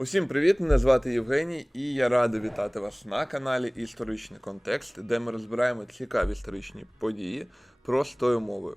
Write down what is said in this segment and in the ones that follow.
Усім привіт! Мене звати Євгеній, і я радий вітати вас на каналі Історичний контекст, де ми розбираємо цікаві історичні події простою мовою.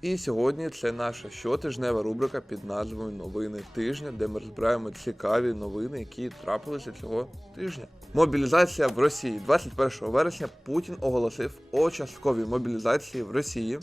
І сьогодні це наша щотижнева рубрика під назвою Новини тижня, де ми розбираємо цікаві новини, які трапилися цього тижня. Мобілізація в Росії 21 вересня Путін оголосив о частковій мобілізації в Росії.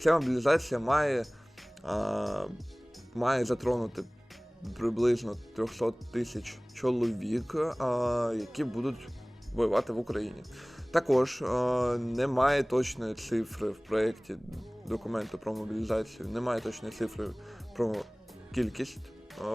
Ця мобілізація має, а, має затронути приблизно 300 тисяч чоловік, які будуть воювати в Україні. Також немає точної цифри в проєкті документу про мобілізацію, немає точної цифри про кількість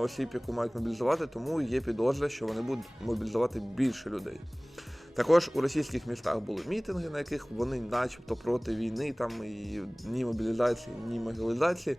осіб, яку мають мобілізувати, тому є підозра, що вони будуть мобілізувати більше людей. Також у російських містах були мітинги, на яких вони начебто проти війни, там і ні мобілізації, ні мобілізації,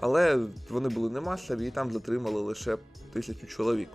але вони були не масові і там затримали лише тисячу чоловік.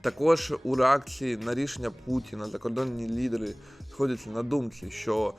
Також у реакції на рішення Путіна закордонні лідери сходяться на думці, що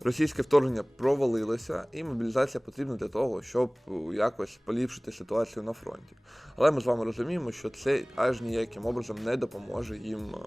російське вторгнення провалилося, і мобілізація потрібна для того, щоб е, якось поліпшити ситуацію на фронті. Але ми з вами розуміємо, що це аж ніяким образом не допоможе їм, е,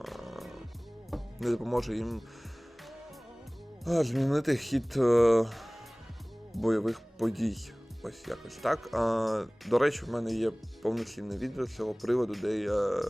не допоможе їм змінити хід е, бойових подій. Ось якось так. А, до речі, в мене є повноцінне відео з цього приводу, де я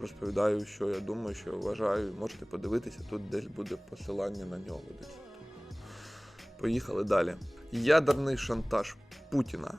розповідаю, що я думаю, що я вважаю. Можете подивитися, тут десь буде посилання на нього. Десь. Поїхали далі. Ядерний шантаж Путіна.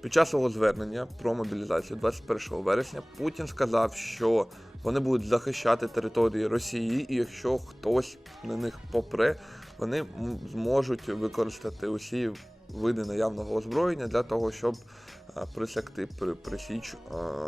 Під час свого звернення про мобілізацію 21 вересня Путін сказав, що вони будуть захищати території Росії, і якщо хтось на них попре, вони зможуть використати усі види наявного озброєння для того, щоб присягти присіч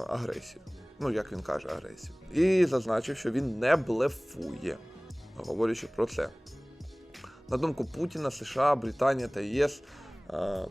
агресію. Ну, як він каже, агресію. І зазначив, що він не блефує, говорячи про це. На думку Путіна, США, Британія та ЄС а,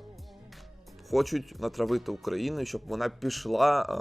хочуть натравити Україну, щоб вона пішла а,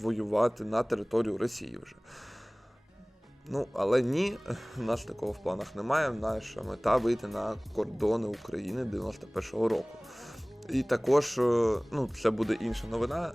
воювати на територію Росії вже. Ну, але ні, у нас такого в планах немає. Наша мета вийти на кордони України 91-го року. І також, е, ну, це буде інша новина.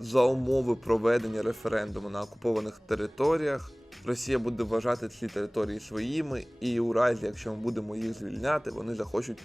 За умови проведення референдуму на окупованих територіях Росія буде вважати ці території своїми, і у разі, якщо ми будемо їх звільняти, вони захочуть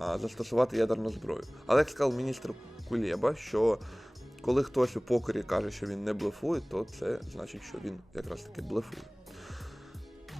застосувати ядерну зброю. Але як сказав міністр Кулєба, що коли хтось у покері каже, що він не блефує, то це значить, що він якраз таки блефує.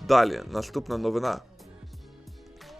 Далі, наступна новина.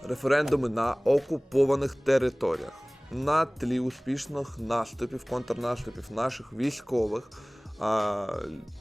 Референдуми на окупованих територіях. На тлі успішних наступів, контрнаступів наших військових, а,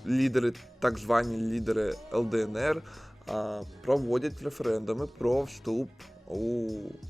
лідери, так звані лідери ЛДНР, а, проводять референдуми про вступ у,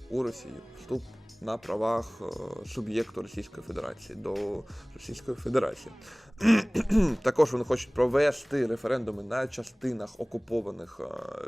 у Росію, вступ на правах е, суб'єкту Російської Федерації до Російської Федерації. Також вони хочуть провести референдуми на частинах окупованих е,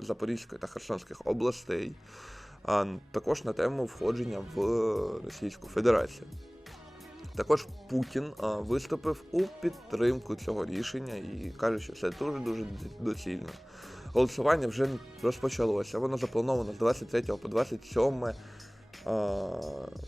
Запорізької та Херсонських областей, а також на тему входження в Російську Федерацію. Також Путін а, виступив у підтримку цього рішення і каже, що це дуже дуже доцільно. Голосування вже розпочалося. Воно заплановано з 23 по 27 а,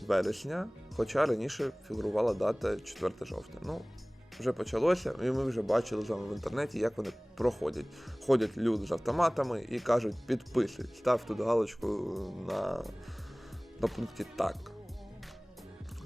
вересня, хоча раніше фігурувала дата 4 жовтня. Ну, вже почалося, і ми вже бачили з вами в інтернеті, як вони проходять. Ходять люди з автоматами і кажуть, підписуй, став тут галочку на, на пункті так.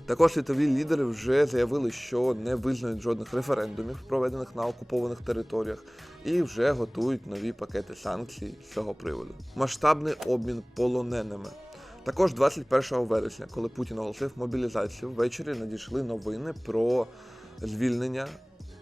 Також світові лідери вже заявили, що не визнають жодних референдумів, проведених на окупованих територіях, і вже готують нові пакети санкцій з цього приводу. Масштабний обмін полоненими. Також 21 вересня, коли Путін оголосив мобілізацію, ввечері надійшли новини про звільнення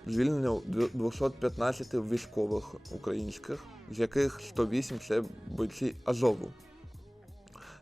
звільнення 215 військових українських, з яких 108 це бойці Азову.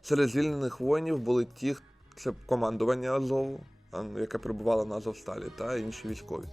Серед звільнених воїнів були ті, це командування Азову, ну, яке перебувало на Азовсталі, та інші військові.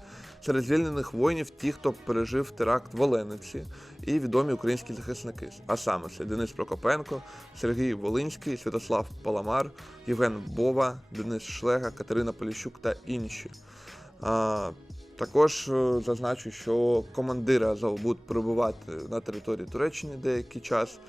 Серед звільнених воїнів ті, хто пережив теракт в Оленівці, і відомі українські захисники. А саме це Денис Прокопенко, Сергій Волинський, Святослав Паламар, Євген Бова, Денис Шлега, Катерина Поліщук та інші. А, також е, зазначу, що командири Азов будуть перебувати на території Туреччини деякий час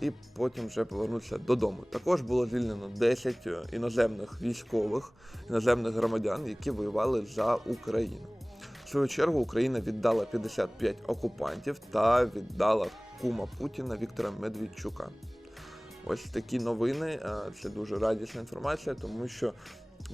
і потім вже повернуться додому. Також було звільнено 10 іноземних військових, іноземних громадян, які воювали за Україну. В свою чергу Україна віддала 55 окупантів та віддала кума Путіна Віктора Медведчука. Ось такі новини. е, Це дуже радісна інформація, тому що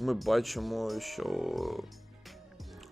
ми бачимо, що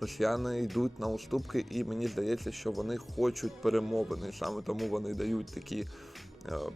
росіяни йдуть на уступки, і мені здається, що вони хочуть перемовини. Саме тому вони дають такі е,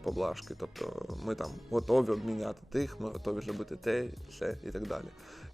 поблажки. Тобто ми там готові обміняти тих, ми готові зробити те, все і так далі.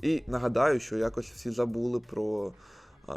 І нагадаю, що якось всі забули про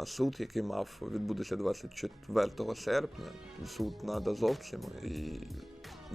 суд, який мав відбутися 24 серпня, суд над азовцями, і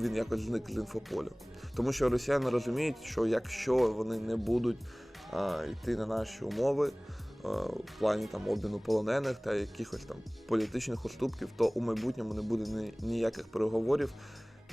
він якось зник з інфополя. Тому що росіяни розуміють, що якщо вони не будуть а, йти на наші умови в плані там обміну полонених та якихось там політичних уступків, то у майбутньому не буде ні, ніяких переговорів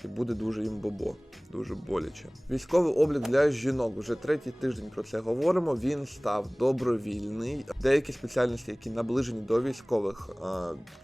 і буде дуже їм бобо, дуже боляче. Військовий облік для жінок вже третій тиждень про це говоримо. Він став добровільний. Деякі спеціальності, які наближені до військових,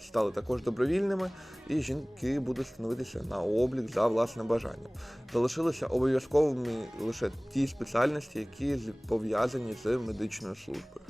стали також добровільними, і жінки будуть становитися на облік за власне бажання. Залишилися обов'язковими лише ті спеціальності, які пов'язані з медичною службою.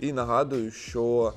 І нагадую, що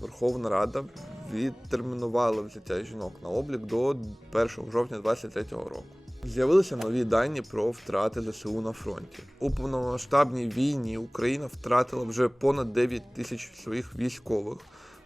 Верховна Рада відтермінувала взяття жінок на облік до 1 жовтня 2023 року. З'явилися нові дані про втрати ЗСУ на фронті. У повномасштабній війні Україна втратила вже понад 9 тисяч своїх військових.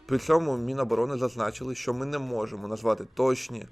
При цьому Міноборони зазначили, що ми не можемо назвати точні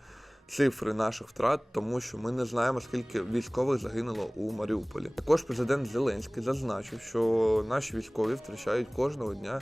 цифри наших втрат, тому що ми не знаємо, скільки військових загинуло у Маріуполі. Також президент Зеленський зазначив, що наші військові втрачають кожного дня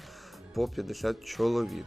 по 50 чоловік.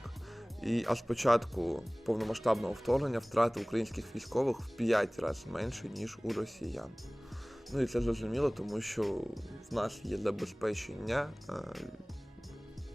І а з початку повномасштабного вторгнення втрати українських військових в 5 разів менше, ніж у росіян. Ну і це зрозуміло, тому що в нас є забезпечення, е,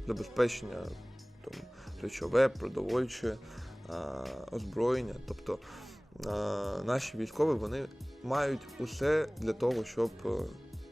забезпечення там, речове, продовольче, е, озброєння. Тобто е, наші військові вони мають усе для того, щоб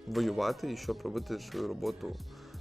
воювати і щоб робити свою роботу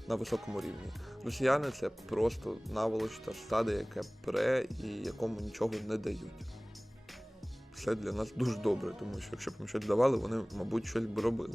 на високому рівні. Росіяни це просто наволоч та стадо, яке пре і якому нічого не дають. Це для нас дуже добре, тому що якщо б їм щось давали, вони, мабуть, щось б робили.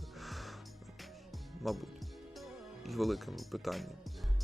Мабуть, з великим питанням.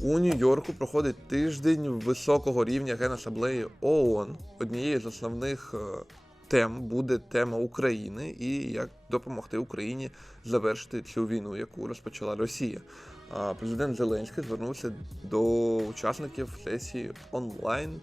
У Нью-Йорку проходить тиждень високого рівня Генасамблеї ООН. Однією з основних е, тем буде тема України і як допомогти Україні завершити цю війну, яку розпочала Росія. Президент Зеленський звернувся до учасників сесії онлайн,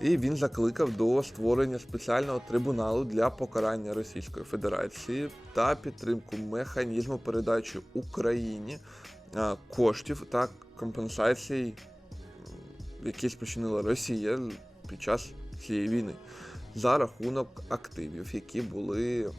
і він закликав до створення спеціального трибуналу для покарання Російської Федерації та підтримку механізму передачі Україні коштів та компенсацій, які спричинила Росія під час цієї війни за рахунок активів, які були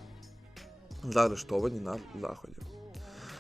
заарештовані на заході.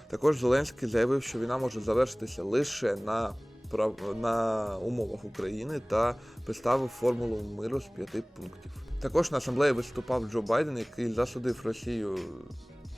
Також Зеленський заявив, що війна може завершитися лише на прав... на умовах України та представив формулу миру з п'яти пунктів. Також на асамблеї виступав Джо Байден, який засудив Росію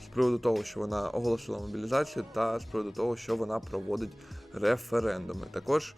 з приводу того, що вона оголосила мобілізацію, та з приводу того, що вона проводить референдуми. Також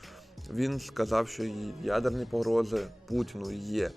він сказав, що її ядерні погрози Путіну є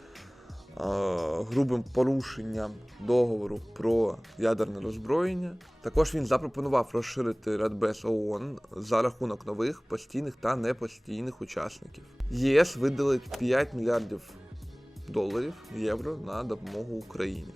грубим порушенням договору про ядерне роззброєння. Також він запропонував розширити Радбез ООН за рахунок нових постійних та непостійних учасників. ЄС виділить 5 мільярдів доларів євро на допомогу Україні.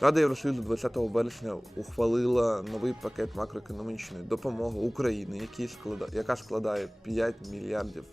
Рада Євросоюзу 20 вересня ухвалила новий пакет макроекономічної допомоги склада- яка складає 5 мільярдів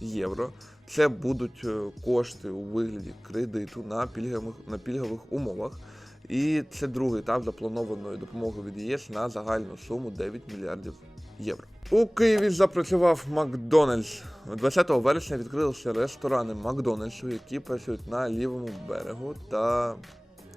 євро. Це будуть е, кошти у вигляді кредиту на пільгових, на пільгових умовах. І це другий етап запланованої допомоги від ЄС на загальну суму 9 мільярдів євро. У Києві запрацював Макдональдс. 20 вересня відкрилися ресторани Макдональдсу, які працюють на лівому берегу, та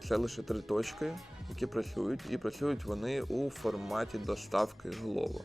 це лише три точки, які працюють, і працюють вони у форматі доставки Glovo.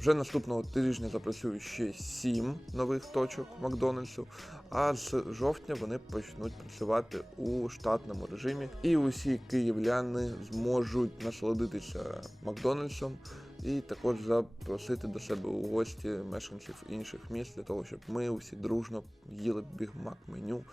Вже наступного тижня запрацюють ще сім нових точок Макдональдсу, а з жовтня вони почнуть працювати у штатному режимі, і усі київляни зможуть насолодитися Макдональдсом і також запросити до себе у гості мешканців інших міст для того, щоб ми усі дружно їли бігмак меню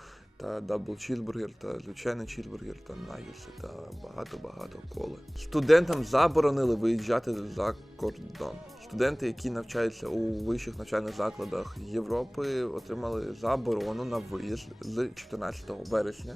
та дабл чізбургер, та звичайний чізбургер, та наггетси, та багато-багато коли. Студентам заборонили виїжджати за кордон. Студенти, які навчаються у вищих навчальних закладах Європи, отримали заборону на виїзд з 14 вересня.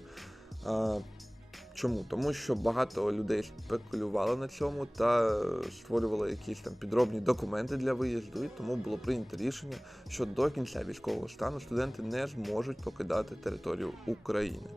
Чому? Тому що багато людей спекулювали на цьому та створювали якісь там підробні документи для виїзду, і тому було прийнято рішення, що до кінця військового стану студенти не зможуть покидати територію України.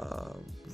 А,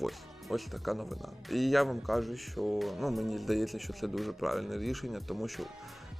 ось, ось така новина. І я вам кажу, що ну, мені здається, що це дуже правильне рішення, тому що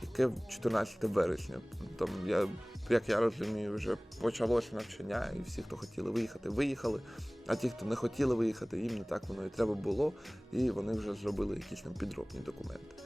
яке 14 вересня. Там я, як я розумію, вже почалося навчання, і всі, хто хотіли виїхати, виїхали. А ті, хто не хотіли виїхати, їм не так воно і треба було, і вони вже зробили якісь там підробні документи.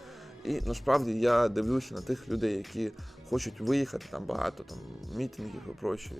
І насправді я дивлюся на тих людей, які хочуть виїхати, там багато там мітингів і прочі.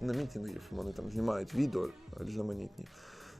Не мітингів, вони там знімають відео різноманітні.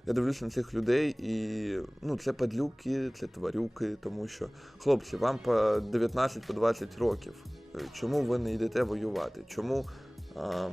Я дивлюся на цих людей, і ну, це падлюки, це тварюки, тому що, хлопці, вам по 19-20 по 20 років. Чому ви не йдете воювати? Чому а,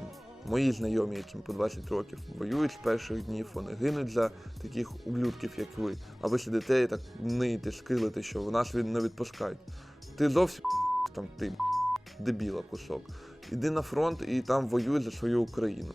мої знайомі, яким по 20 років воюють з перших днів, вони гинуть за таких ублюдків, як ви, а ви сидите і так ниєте, скилите, що нас від- не відпускають. Ти зовсім там ти дебіла кусок. Іди на фронт і там воюй за свою Україну.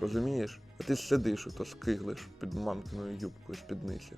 Розумієш? А ти сидиш, то скиглиш під мамкиною юбкою спідниці.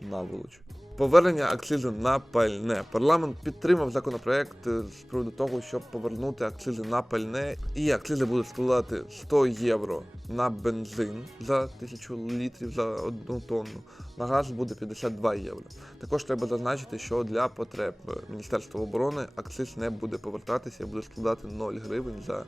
Наволоч. Повернення акцизу на пальне. Парламент підтримав законопроект е, з приводу того, щоб повернути акцизи на пальне. І акцизи будуть складати 100 євро на бензин за 1000 літрів за одну тонну. На газ буде 52 євро. Також треба зазначити, що для потреб Міністерства оборони акциз не буде повертатися і буде складати 0 гривень за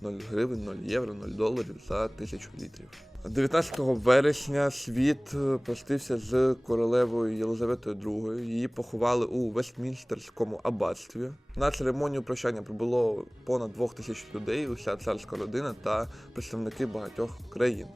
0 гривень, 0 євро, 0 доларів за 1000 літрів. 19 вересня світ е, простився з королевою Єлизаветою II. Її поховали у Вестмінстерському аббатстві. На церемонію прощання прибуло понад двох тисяч людей, уся царська родина та представники багатьох країн.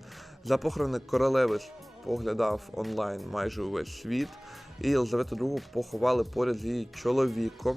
За похорони королеви поглядав онлайн майже увесь світ, і Єлизавету II поховали поряд з її чоловіком,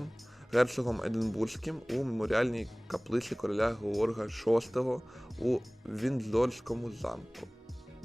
герцогом Единбурзьким у меморіальній каплиці короля Георга VI у Віндзорському замку.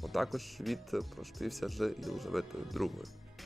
Отак ось світ простився з Єлизаветою II.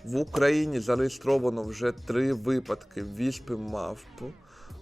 В Україні зареєстровано вже три випадки віспи мавпу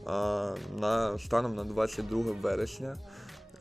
а, на станом на 22 вересня.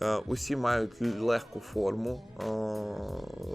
Е, Усі мають легку форму. е,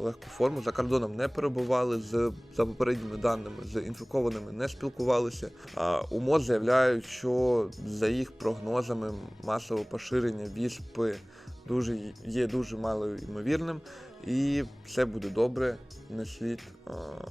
Легку форму за кордоном не перебували з за попередніми даними з інфікованими не спілкувалися. У МОЗ заявляють, що за їх прогнозами масове поширення віспи дуже є дуже мало ймовірним, і все буде добре, не слід е,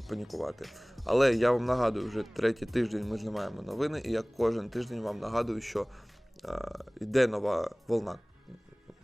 панікувати. Але я вам нагадую, вже третій тиждень ми знімаємо новини, і я кожен тиждень вам нагадую, що йде нова волна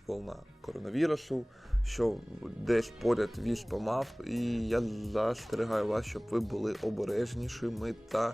волна коронавірусу, що десь поряд віспа мав, і я застерігаю вас, щоб ви були обережнішими та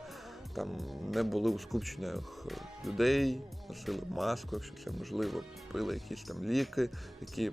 там не були у скупченнях людей, носили маску, якщо це можливо, пили якісь там ліки, які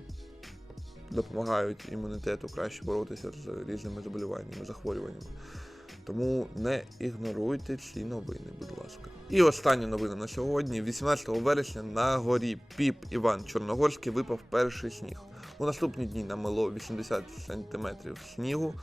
допомагають імунітету краще боротися з різними заболіваннями, захворюваннями. Тому не ігноруйте ці новини, будь ласка. І остання новина на сьогодні. 18 вересня на горі Піп Іван Чорногорський випав перший сніг. У наступні дні намело 80 см снігу,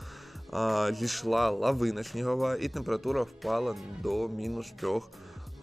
зійшла лавина снігова, і температура впала до мінус 3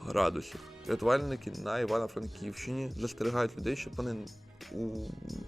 градусів. Рятувальники на Івано-Франківщині застерігають людей, щоб вони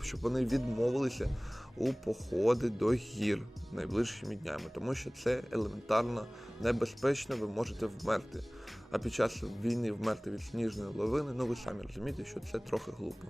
щоб вони відмовилися у походи до гір найближчими днями, тому що це елементарно небезпечно, ви можете вмерти. А під час війни вмерти від сніжної лавини, ну ви самі розумієте, що це трохи глупо.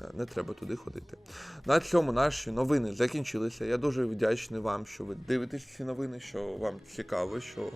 Е, Не треба туди ходити. На цьому наші новини закінчилися. Я дуже вдячний вам, що ви дивитесь ці новини, що вам цікаво, що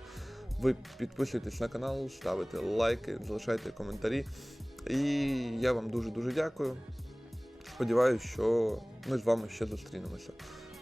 ви підписуєтесь на канал, ставите лайки, залишайте коментарі. І я вам дуже-дуже дякую. Сподіваюсь, що ми з вами ще зустрінемося.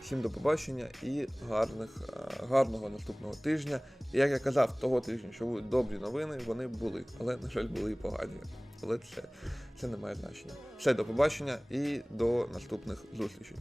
Всім до побачення і гарних, е, гарного наступного тижня. І як я казав того тижня, що були добрі новини, вони були, але, на жаль, були і погані. Але це, це не має значення. Все, до побачення і до наступних зустрічей.